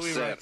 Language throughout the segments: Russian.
Сэр,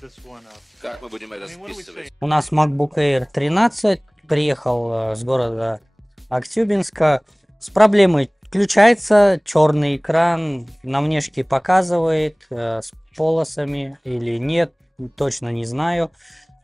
как мы будем это списывать? У нас MacBook Air 13 приехал э, с города Актюбинска с проблемой. Включается черный экран, на внешке показывает э, с полосами или нет, точно не знаю.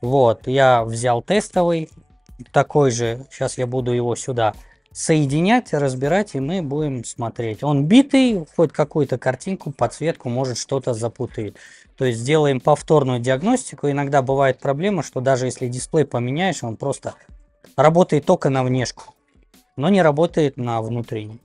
Вот, я взял тестовый, такой же, сейчас я буду его сюда соединять, разбирать, и мы будем смотреть. Он битый, хоть какую-то картинку, подсветку, может что-то запутает. То есть сделаем повторную диагностику. Иногда бывает проблема, что даже если дисплей поменяешь, он просто работает только на внешку, но не работает на внутреннем.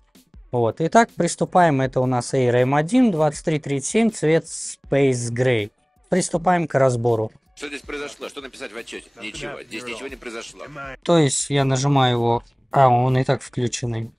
Вот, итак, приступаем. Это у нас Air M1 2337, цвет Space Gray. Приступаем к разбору. Что здесь произошло? Что написать в отчете? Ничего, здесь ничего не произошло. То есть я нажимаю его а, он и так включенный.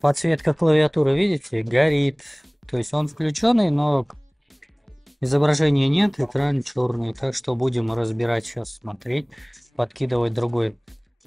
Подсветка клавиатуры, видите, горит. То есть он включенный, но изображения нет, экран черный. Так что будем разбирать сейчас, смотреть, подкидывать другой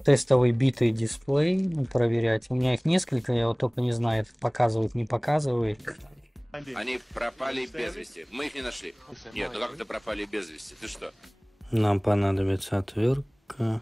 тестовый битый дисплей, ну, проверять. У меня их несколько, я вот только не знаю, это показывает, не показывает. Они пропали без вести. Мы их не нашли. Нет, ну как это пропали без вести? Ты что? Нам понадобится отвертка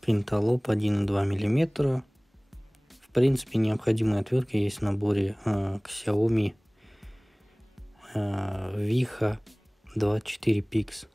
пенталоп 1,2 мм. В принципе, необходимые отвертки есть в наборе э, Xiaomi э, Viha 24 Pix.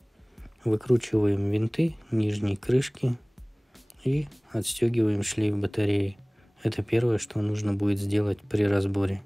Выкручиваем винты нижней крышки и отстегиваем шлейф батареи. Это первое, что нужно будет сделать при разборе.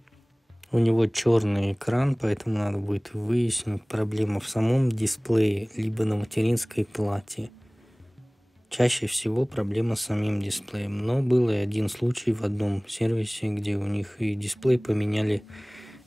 У него черный экран, поэтому надо будет выяснить проблему в самом дисплее, либо на материнской плате. Чаще всего проблема с самим дисплеем, но был и один случай в одном сервисе, где у них и дисплей поменяли,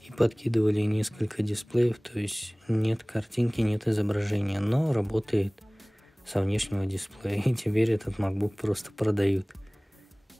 и подкидывали несколько дисплеев, то есть нет картинки, нет изображения, но работает со внешнего дисплея. И теперь этот MacBook просто продают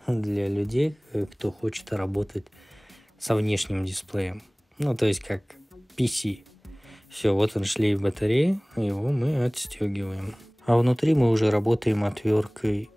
для людей, э, кто хочет работать со внешним дисплеем. Ну, то есть как PC. Все, вот он шлейф батареи, его мы отстегиваем. А внутри мы уже работаем отверткой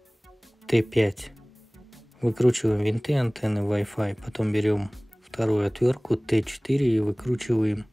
Т5. Выкручиваем винты антенны Wi-Fi, потом берем вторую отвертку Т4 и выкручиваем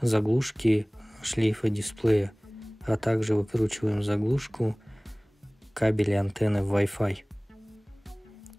заглушки шлейфа дисплея, а также выкручиваем заглушку кабеля антенны Wi-Fi.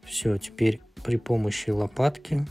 Все, теперь при помощи лопатки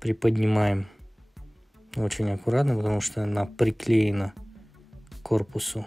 приподнимаем очень аккуратно, потому что она приклеена к корпусу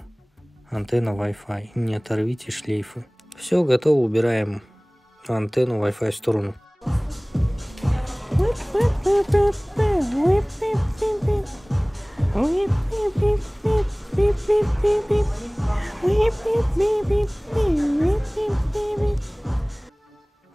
антенна Wi-Fi. Не оторвите шлейфы. Все, готово. Убираем антенну Wi-Fi в сторону.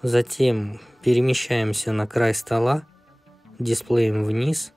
Затем перемещаемся на край стола, дисплеем вниз,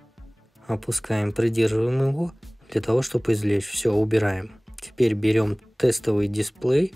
опускаем, придерживаем его для того, чтобы извлечь. Все, убираем. Теперь берем тестовый дисплей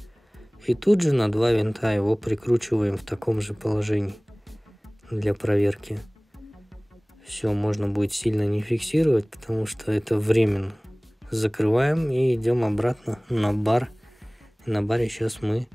и тут же на два винта его прикручиваем в таком же положении для проверки. Все, можно будет сильно не фиксировать, потому что это временно. Закрываем и идем обратно на бар. На баре сейчас мы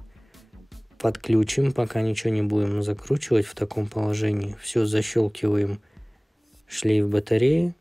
подключим, пока ничего не будем закручивать в таком положении. Все, защелкиваем шлейф батареи.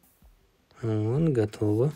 Вот, готово.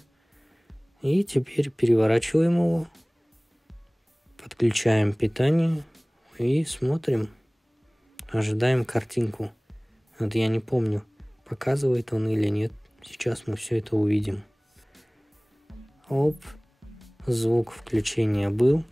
И теперь переворачиваем его, подключаем питание и смотрим, ожидаем картинку. Вот я не помню, показывает он или нет. Сейчас мы все это увидим. Оп, звук включения был,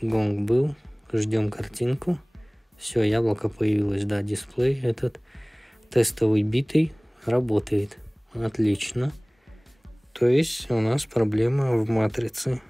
гонг был, ждем картинку. Все, яблоко появилось, да, дисплей этот тестовый битый работает. Отлично. То есть у нас проблема в матрице.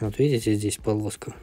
Вот видите, здесь полоска.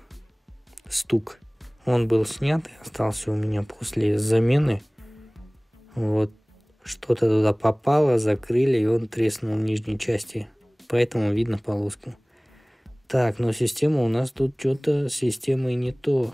Стук. Он был снят и остался у меня после замены. Вот что-то туда попало, закрыли, и он треснул в нижней части. Поэтому видно полоску. Так, но система у нас тут что-то системой не то.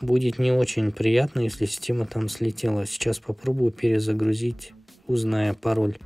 Будет не очень приятно, если система там слетела. Сейчас попробую перезагрузить, узная пароль.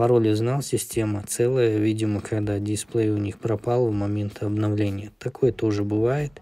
Пароль узнал система целая, видимо, когда дисплей у них пропал в момент обновления. Такое тоже бывает.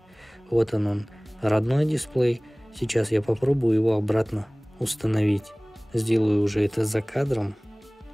Вот он, он родной дисплей. Сейчас я попробую его обратно установить. Сделаю уже это за кадром.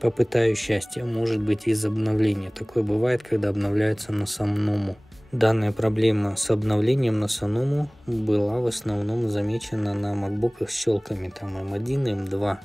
Попытаю счастье, может быть из обновления. Такое бывает, когда обновляется на самому. Данная проблема с обновлением на Саному была в основном замечена на макбуках с щелками, там M1, M2.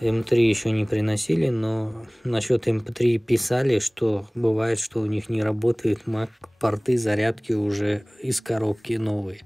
M3 еще не приносили, но насчет M3 писали, что бывает, что у них не работает Mac порты зарядки уже из коробки новые.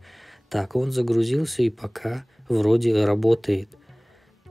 Так, он загрузился и пока вроде работает.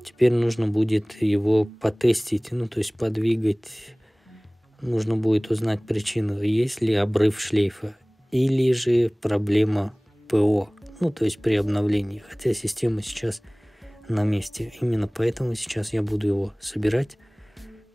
Теперь нужно будет его потестить, ну то есть подвигать нужно будет узнать причину, есть ли обрыв шлейфа или же проблема ПО, ну то есть при обновлении, хотя система сейчас на месте. Именно поэтому сейчас я буду его собирать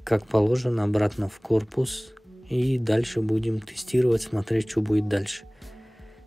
как положено обратно в корпус и дальше будем тестировать, смотреть, что будет дальше.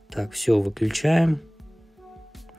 Так, все, выключаем,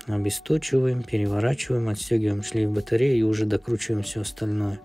обесточиваем, переворачиваем, отстегиваем шлейф батареи и уже докручиваем все остальное.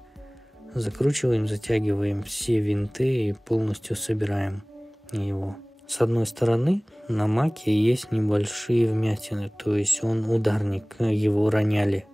Закручиваем, затягиваем все винты и полностью собираем его. С одной стороны на маке есть небольшие вмятины, то есть он ударник, его роняли.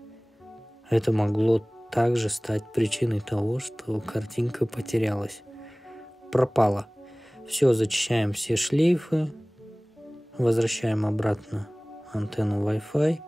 Это могло также стать причиной того, что картинка потерялась. Пропала. Все, зачищаем все шлейфы, возвращаем обратно антенну Wi-Fi,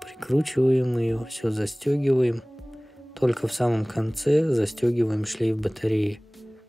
прикручиваем ее, все застегиваем – только в самом конце застегиваем шлейф батареи,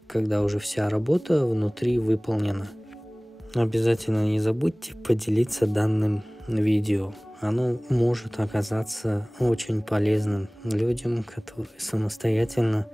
когда уже вся работа внутри выполнена. Обязательно не забудьте поделиться данным видео. Оно может оказаться очень полезным людям, которые самостоятельно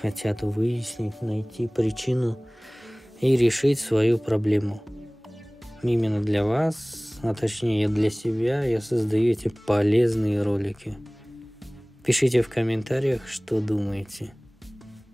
хотят выяснить, найти причину и решить свою проблему. Именно для вас, а точнее для себя, я создаю эти полезные ролики. Пишите в комментариях, что думаете.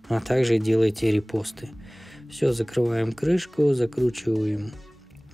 А также делайте репосты. Все, закрываем крышку, закручиваем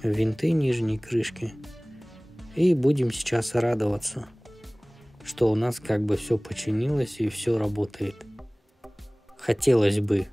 винты нижней крышки. И будем сейчас радоваться, что у нас как бы все починилось и все работает. Хотелось бы,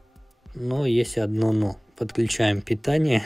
но есть одно но. Подключаем питание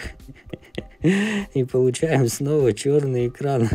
и получаем снова черный экран.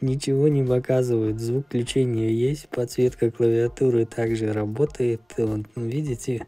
Ничего не показывает. Звук включения есть, подсветка клавиатуры также работает. Вот, видите?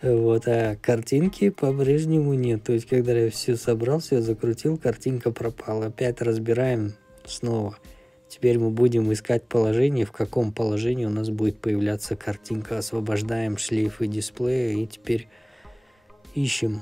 Вот, а картинки по-прежнему нет. То есть, когда я все собрал, все закрутил, картинка пропала. Опять разбираем снова. Теперь мы будем искать положение, в каком положении у нас будет появляться картинка. Освобождаем шлейфы дисплея и теперь ищем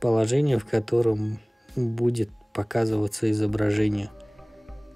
положение, в котором будет показываться изображение.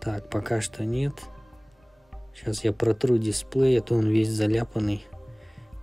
Так, пока что нет. Сейчас я протру дисплей, а то он весь заляпанный.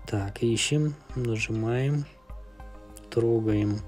Так, ищем, нажимаем, трогаем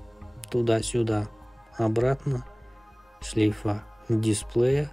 туда-сюда, обратно, шлейфа дисплея.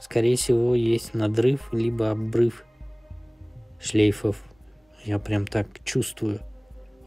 Скорее всего, есть надрыв, либо обрыв шлейфов. Я прям так чувствую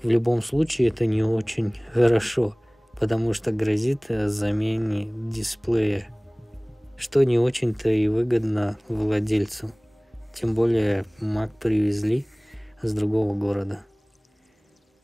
в любом случае это не очень хорошо, потому что грозит э, замене дисплея, что не очень-то и выгодно владельцу. Тем более Mac привезли с другого города.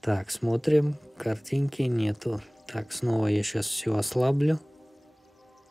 Так, смотрим, картинки нету. Так, снова я сейчас все ослаблю.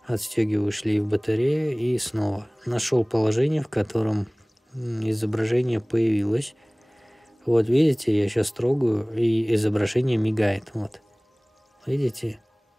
Отстегиваю шлейф батареи и снова нашел положение, в котором изображение появилось. Вот видите, я сейчас трогаю, и изображение мигает. Вот. Видите?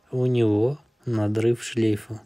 У него надрыв шлейфа.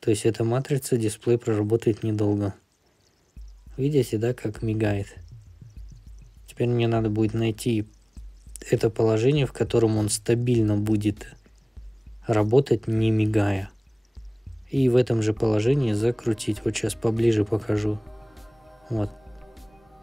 То есть эта матрица дисплей проработает недолго. Видите, да, как мигает? Теперь мне надо будет найти это положение, в котором он стабильно будет работать, не мигая. И в этом же положении закрутить. Вот сейчас поближе покажу. Вот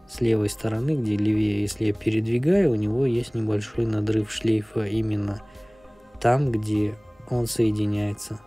с левой стороны, где левее, если я передвигаю, у него есть небольшой надрыв шлейфа именно там, где он соединяется.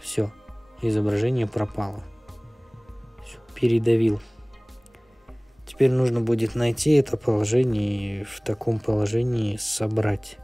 Все, изображение пропало. Все, передавил. Теперь нужно будет найти это положение и в таком положении собрать.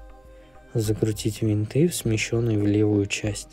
Закрутить винты, смещенные в левую часть.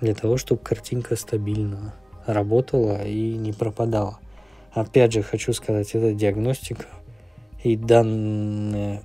Для того, чтобы картинка стабильно работала и не пропадала. Опять же, хочу сказать, это диагностика. И данное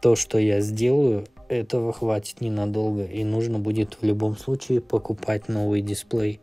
то, что я сделаю, этого хватит ненадолго. И нужно будет в любом случае покупать новый дисплей.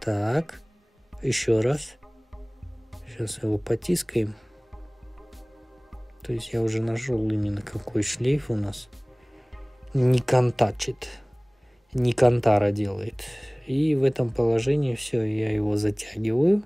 Так, еще раз. Сейчас его потискаем. То есть я уже нашел именно какой шлейф у нас. Не контачит. Не контара делает. И в этом положении все, я его затягиваю.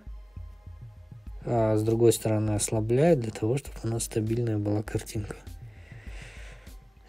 А с другой стороны ослабляю для того, чтобы у нас стабильная была картинка.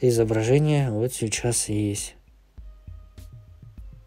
Изображение вот сейчас есть.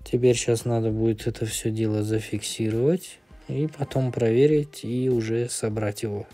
Теперь сейчас надо будет это все дело зафиксировать и потом проверить и уже собрать его.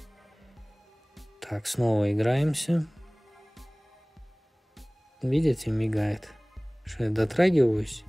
Так, снова играемся. Видите, мигает. Что я дотрагиваюсь,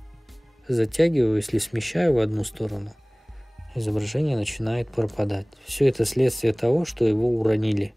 затягиваю, если смещаю в одну сторону, изображение начинает пропадать. Все это следствие того, что его уронили.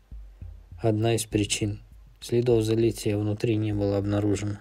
Одна из причин. Следов залития внутри не было обнаружено.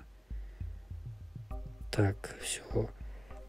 Так, все.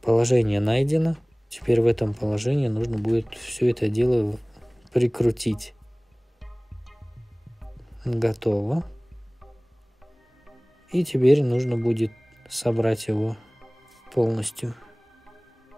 Положение найдено. Теперь в этом положении нужно будет все это дело прикрутить. Готово. И теперь нужно будет собрать его полностью.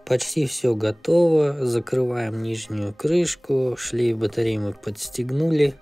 Почти все готово. Закрываем нижнюю крышку. Шлейф батареи мы подстегнули.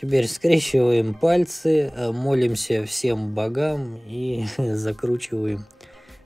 Теперь скрещиваем пальцы, молимся всем богам и закручиваем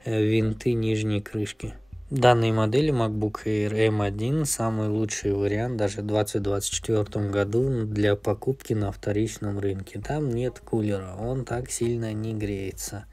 э, винты нижней крышки. Данной модели MacBook Air M1 самый лучший вариант даже в 2024 году для покупки на вторичном рынке. Там нет кулера, он так сильно не греется.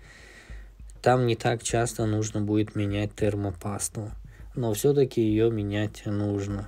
Там не так часто нужно будет менять термопасту, но все-таки ее менять нужно.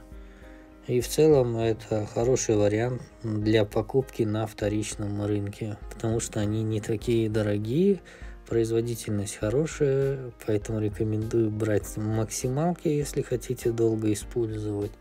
И в целом это хороший вариант для покупки на вторичном рынке, потому что они не такие дорогие, Производительность хорошая, поэтому рекомендую брать максималки, если хотите долго использовать.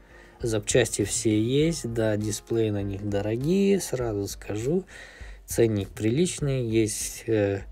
Запчасти все есть, да, дисплеи на них дорогие, сразу скажу. Ценник приличный, есть э,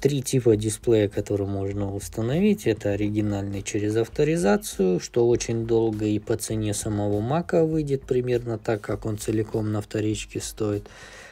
три типа дисплея, которые можно установить. Это оригинальный через авторизацию, что очень долго и по цене самого мака выйдет примерно так, как он целиком на вторичке стоит.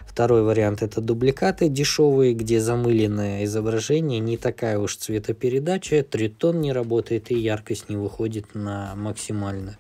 Второй вариант это дубликаты дешевые, где замыленное изображение, не такая уж цветопередача, тритон не работает и яркость не выходит на максимально.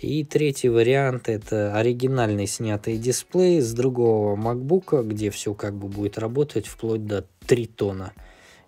И третий вариант это оригинальный снятый дисплей с другого MacBook, где все как бы будет работать вплоть до тритона.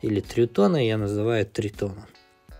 Или тритона я называю тритоном.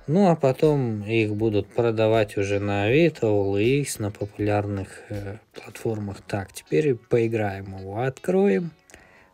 Ну а потом их будут продавать уже на Авито, OLX, на популярных э, платформах. Так, теперь поиграем его. Откроем,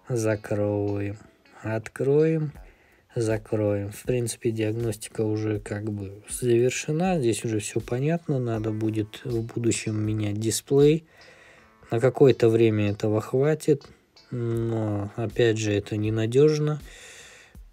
закроем, откроем, закроем. В принципе, диагностика уже как бы завершена. Здесь уже все понятно. Надо будет в будущем менять дисплей. На какое-то время этого хватит. Но, опять же, это ненадежно.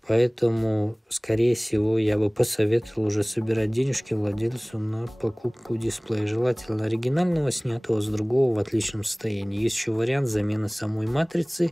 Поэтому, скорее всего, я бы посоветовал уже собирать денежки владельцу на покупку дисплея. Желательно оригинального, снятого с другого в отличном состоянии. Есть еще вариант замены самой матрицы,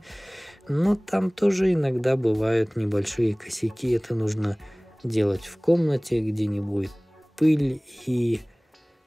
но там тоже иногда бывают небольшие косяки. Это нужно делать в комнате, где не будет пыль и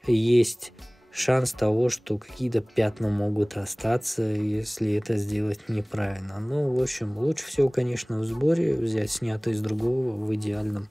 есть шанс того, что какие-то пятна могут остаться, если это сделать неправильно. Ну, в общем, лучше всего, конечно, в сборе взять снятое из другого в идеальном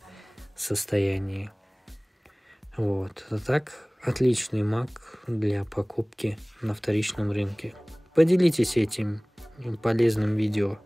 состоянии. Вот. А так, отличный Mac для покупки на вторичном рынке. Поделитесь этим полезным видео